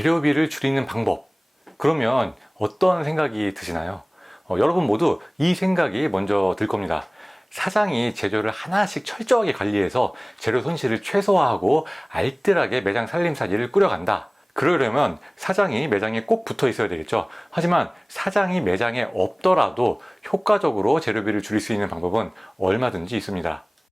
재료비를 줄이는 방법. 그러면 어떤 생각이 드시나요? 어, 여러분 모두 이 생각이 먼저 들 겁니다. 사장이 재료를 하나씩 철저하게 관리해서 재료 손실을 최소화하고 알뜰하게 매장 살림살이를 꾸려간다. 그러려면 사장이 매장에 꼭 붙어 있어야 되겠죠. 하지만 사장이 매장에 없더라도 효과적으로 재료비를 줄일 수 있는 방법은 얼마든지 있습니다.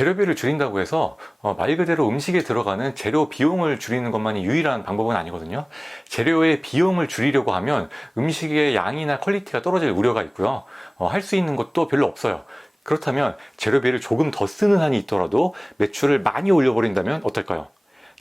재료비를 줄인다고 해서 어, 말 그대로 음식에 들어가는 재료 비용을 줄이는 것만이 유일한 방법은 아니거든요. 재료의 비용을 줄이려고 하면 음식의 양이나 퀄리티가 떨어질 우려가 있고요. 어, 할수 있는 것도 별로 없어요. 그렇다면 재료비를 조금 더 쓰는 한이 있더라도 매출을 많이 올려버린다면 어떨까요?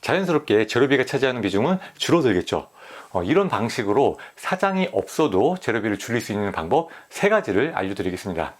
자연스럽게 재료비가 차지하는 비중은 줄어들겠죠. 어, 이런 방식으로 사장이 없어도 재료비를 줄일 수 있는 방법 세 가지를 알려드리겠습니다.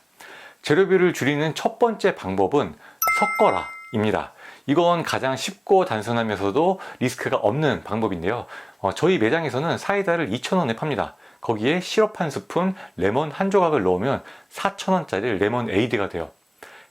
재료비를 줄이는 첫 번째 방법은 섞어라 입니다. 이건 가장 쉽고 단순하면서도 리스크가 없는 방법인데요. 어, 저희 매장에서는 사이다를 2,000원에 팝니다. 거기에 시럽 한 스푼, 레몬 한 조각을 넣으면 4,000원짜리 레몬 에이드가 돼요.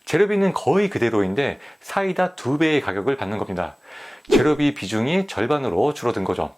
재료비는 거의 그대로인데 사이다 두 배의 가격을 받는 겁니다. 재료비 비중이 절반으로 줄어든 거죠.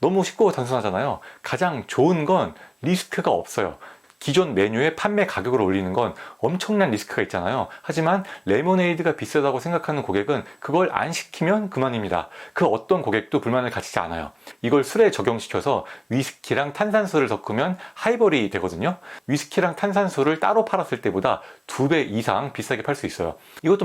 너무 쉽고 단순하잖아요. 가장 좋은 건 리스크가 없어요. 기존 메뉴의 판매 가격을 올리는 건 엄청난 리스크가 있잖아요. 하지만 레모네이드가 비싸다고 생각하는 고객은 그걸 안 시키면 그만입니다. 그 어떤 고객도 불만을 가지지 않아요. 이걸 술에 적용시켜서 위스키랑 탄산수를 섞으면 하이볼이 되거든요. 위스키랑 탄산수를 따로 팔았을 때보다 두 배 이상 비싸게 팔 수 있어요. 이것도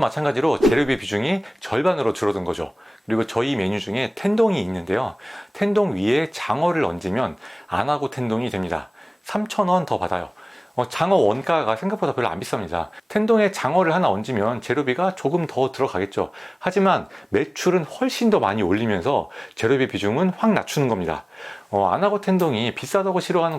마찬가지로 재료비 비중이 절반으로 줄어든 거죠. 그리고 저희 메뉴 중에 텐동이 있는데요. 텐동 위에 장어를 얹으면 안하고 텐동이 됩니다. 3,000원 더 받아요. 어, 장어 원가가 생각보다 별로 안 비쌉니다. 텐동에 장어를 하나 얹으면 재료비가 조금 더 들어가겠죠. 하지만 매출은 훨씬 더 많이 올리면서 재료비 비중은 확 낮추는 겁니다. 어, 안하고 텐동이 비싸다고 싫어하는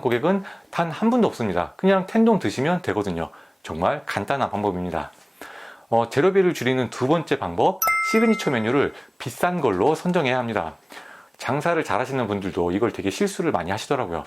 고객은 단 한 분도 없습니다. 그냥 텐동 드시면 되거든요. 정말 간단한 방법입니다. 어, 재료비를 줄이는 두 번째 방법, 시그니처 메뉴를 비싼 걸로 선정해야 합니다. 장사를 잘 하시는 분들도 이걸 되게 실수를 많이 하시더라고요.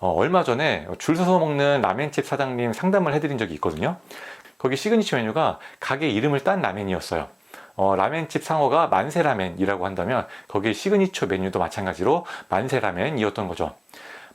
어, 얼마 전에 줄 서서 먹는 라멘집 사장님 상담을 해드린 적이 있거든요. 거기 시그니처 메뉴가 가게 이름을 딴 라멘이었어요. 어, 라멘집 상호가 만세라멘이라고 한다면 거기 시그니처 메뉴도 마찬가지로 만세라멘이었던 거죠.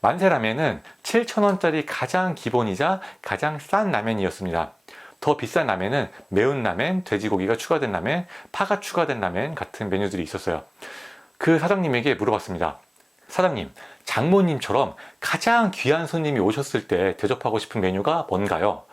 만세라멘은 7,000원짜리 가장 기본이자 가장 싼 라멘이었습니다. 더 비싼 라멘은 매운 라멘, 돼지고기가 추가된 라멘, 파가 추가된 라멘 같은 메뉴들이 있었어요. 그 사장님에게 물어봤습니다. 사장님, 장모님처럼 가장 귀한 손님이 오셨을 때 대접하고 싶은 메뉴가 뭔가요?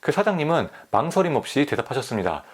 그 사장님은 망설임 없이 대답하셨습니다.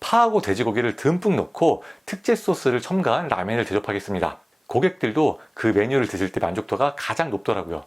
파하고 돼지고기를 듬뿍 넣고 특제 소스를 첨가한 라멘을 대접하겠습니다. 고객들도 그 메뉴를 드실 때 만족도가 가장 높더라고요.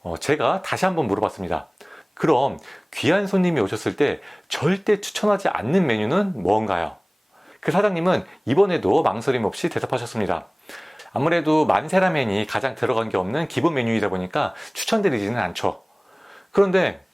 어, 제가 다시 한번 물어봤습니다. 그럼 귀한 손님이 오셨을 때 절대 추천하지 않는 메뉴는 뭔가요? 그 사장님은 이번에도 망설임 없이 대답하셨습니다. 아무래도 만세라멘이 가장 들어간 게 없는 기본 메뉴이다 보니까 추천드리지는 않죠. 그런데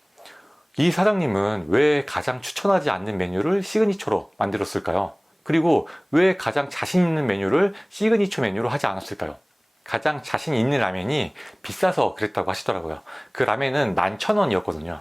이 사장님은 왜 가장 추천하지 않는 메뉴를 시그니처로 만들었을까요? 그리고 왜 가장 자신 있는 메뉴를 시그니처 메뉴로 하지 않았을까요? 가장 자신 있는 라면이 비싸서 그랬다고 하시더라고요. 그 라면은 11,000원이었거든요.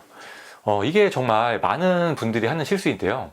어, 이게 정말 많은 분들이 하는 실수인데요.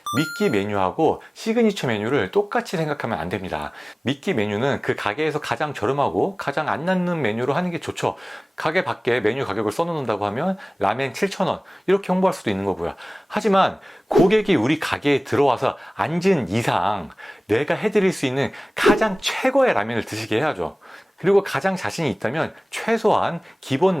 미끼 메뉴하고 시그니처 메뉴를 똑같이 생각하면 안 됩니다. 미끼 메뉴는 그 가게에서 가장 저렴하고 가장 안 남는 메뉴로 하는 게 좋죠. 가게 밖에 메뉴 가격을 써놓는다고 하면 라멘 7,000원 이렇게 홍보할 수도 있는 거고요. 하지만 고객이 우리 가게에 들어와서 앉은 이상 내가 해드릴 수 있는 가장 최고의 라면을 드시게 해야죠. 그리고 가장 자신이 있다면 최소한 기본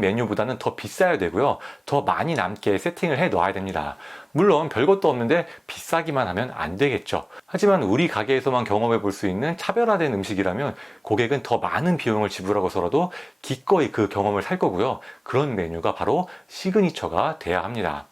메뉴보다는 더 비싸야 되고요. 더 많이 남게 세팅을 해 놔야 됩니다. 물론 별것도 없는데 비싸기만 하면 안 되겠죠. 하지만 우리 가게에서만 경험해 볼 수 있는 차별화된 음식이라면 고객은 더 많은 비용을 지불하고서라도 기꺼이 그 경험을 살 거고요. 그런 메뉴가 바로 시그니처가 돼야 합니다.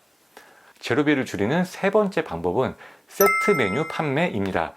재료비를 줄이는 세 번째 방법은 세트 메뉴 판매입니다.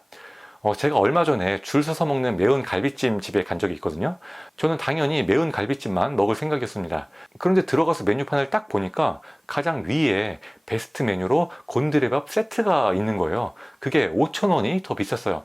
어, 제가 얼마 전에 줄 서서 먹는 매운 갈비찜 집에 간 적이 있거든요. 저는 당연히 매운 갈비찜만 먹을 생각이었습니다. 그런데 들어가서 메뉴판을 딱 보니까 가장 위에 베스트 메뉴로 곤드레밥 세트가 있는 거예요. 그게 5,000원이 더 비쌌어요.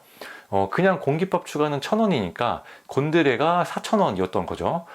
어, 그냥 공깃밥 추가는 1,000원이니까 곤드레가 4,000원이었던 거죠.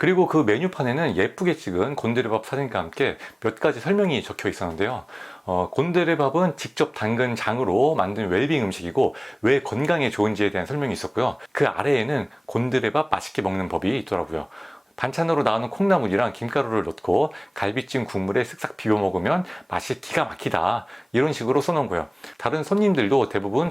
그리고 그 메뉴판에는 예쁘게 찍은 곤드레밥 사진과 함께 몇 가지 설명이 적혀 있었는데요. 어, 곤드레밥은 직접 담근 장으로 만든 웰빙 음식이고 왜 건강에 좋은지에 대한 설명이 있었고요. 그 아래에는 곤드레밥 맛있게 먹는 법이 있더라고요. 반찬으로 나오는 콩나물이랑 김가루를 넣고 갈비찜 국물에 쓱싹 비벼 먹으면 맛이 기가 막히다. 이런 식으로 써놓은 거예요. 다른 손님들도 대부분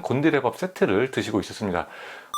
곤드레밥 세트를 드시고 있었습니다.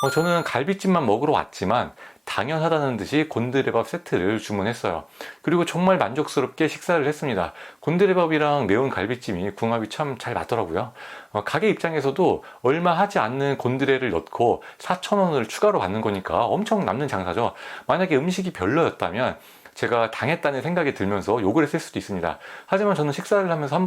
어, 저는 갈비찜만 먹으러 왔지만 당연하다는 듯이 곤드레밥 세트를 주문했어요. 그리고 정말 만족스럽게 식사를 했습니다. 곤드레밥이랑 매운 갈비찜이 궁합이 참 잘 맞더라고요. 어, 가게 입장에서도 얼마 하지 않는 곤드레를 넣고 4,000원을 추가로 받는 거니까 엄청 남는 장사죠. 만약에 음식이 별로였다면 제가 당했다는 생각이 들면서 욕을 했을 수도 있습니다. 하지만 저는 식사를 하면서 한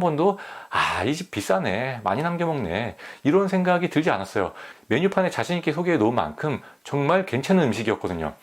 번도 아, 이 집 비싸네. 많이 남겨 먹네. 이런 생각이 들지 않았어요. 메뉴판에 자신있게 소개해 놓은 만큼 정말 괜찮은 음식이었거든요.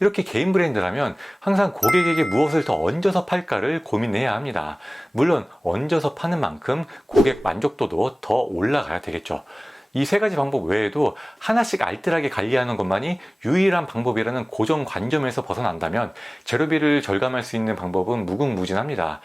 이렇게 개인 브랜드라면 항상 고객에게 무엇을 더 얹어서 팔까를 고민해야 합니다. 물론 얹어서 파는 만큼 고객 만족도도 더 올라가야 되겠죠. 이 세 가지 방법 외에도 하나씩 알뜰하게 관리하는 것만이 유일한 방법이라는 고정 관점에서 벗어난다면 재료비를 절감할 수 있는 방법은 무궁무진합니다.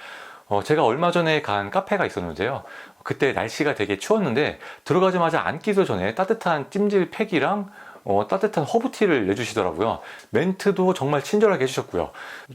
어, 제가 얼마 전에 간 카페가 있었는데요. 그때 날씨가 되게 추웠는데 들어가자마자 앉기도 전에 따뜻한 찜질 팩이랑 어, 따뜻한 허브티를 내주시더라고요. 멘트도 정말 친절하게 해주셨고요.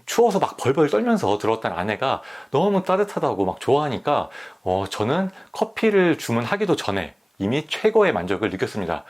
추워서 막 벌벌 떨면서 들었던 아내가 너무 따뜻하다고 막 좋아하니까 어, 저는 커피를 주문하기도 전에 이미 최고의 만족을 느꼈습니다.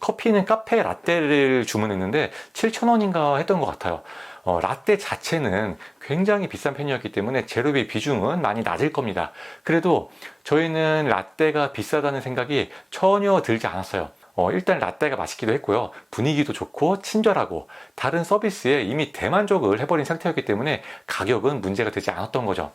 커피는 카페 라떼를 주문했는데 7,000원인가 했던 것 같아요. 어, 라떼 자체는 굉장히 비싼 편이었기 때문에 재료비 비중은 많이 낮을 겁니다. 그래도 저희는 라떼가 비싸다는 생각이 전혀 들지 않았어요. 어, 일단 라떼가 맛있기도 했고요. 분위기도 좋고 친절하고 다른 서비스에 이미 대만족을 해버린 상태였기 때문에 가격은 문제가 되지 않았던 거죠.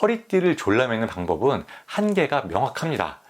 허리띠를 졸라매는 방법은 한계가 명확합니다.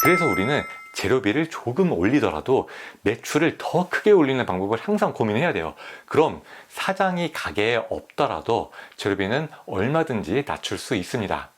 그래서 우리는 재료비를 조금 올리더라도 매출을 더 크게 올리는 방법을 항상 고민해야 돼요. 그럼 사장이 가게에 없더라도 재료비는 얼마든지 낮출 수 있습니다.